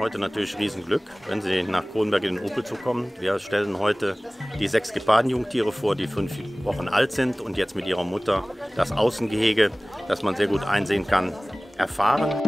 heute natürlich Riesenglück, wenn sie nach Kronberg in den Opelzug kommen. Wir stellen heute die sechs Gepardenjungtiere vor, die fünf Wochen alt sind und jetzt mit ihrer Mutter das Außengehege, das man sehr gut einsehen kann, erfahren.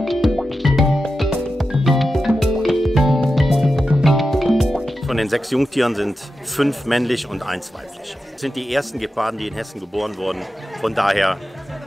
Von den sechs Jungtieren sind fünf männlich und eins weiblich. Das sind die ersten Geparden, die in Hessen geboren wurden. Von daher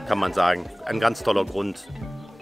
kann man sagen, ein ganz toller Grund,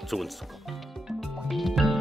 zu uns zu kommen.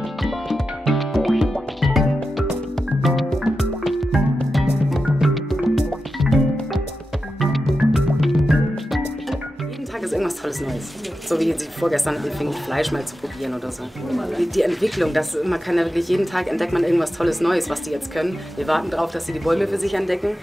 Ist irgendwas Tolles Neues. So wie sie vorgestern anfing, Fleisch mal zu probieren oder so. Die, die, Entwicklung, das, man kann ja wirklich jeden Tag entdeckt man irgendwas Tolles Neues, was die jetzt können. Wir warten darauf, dass sie die Bäume für sich entdecken,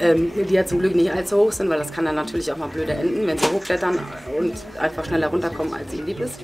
ähm, die ja zum Glück nicht allzu hoch sind, weil das kann dann natürlich auch mal blöde enden, wenn sie hochklettern und einfach schneller runterkommen, als ihnen lieb ist.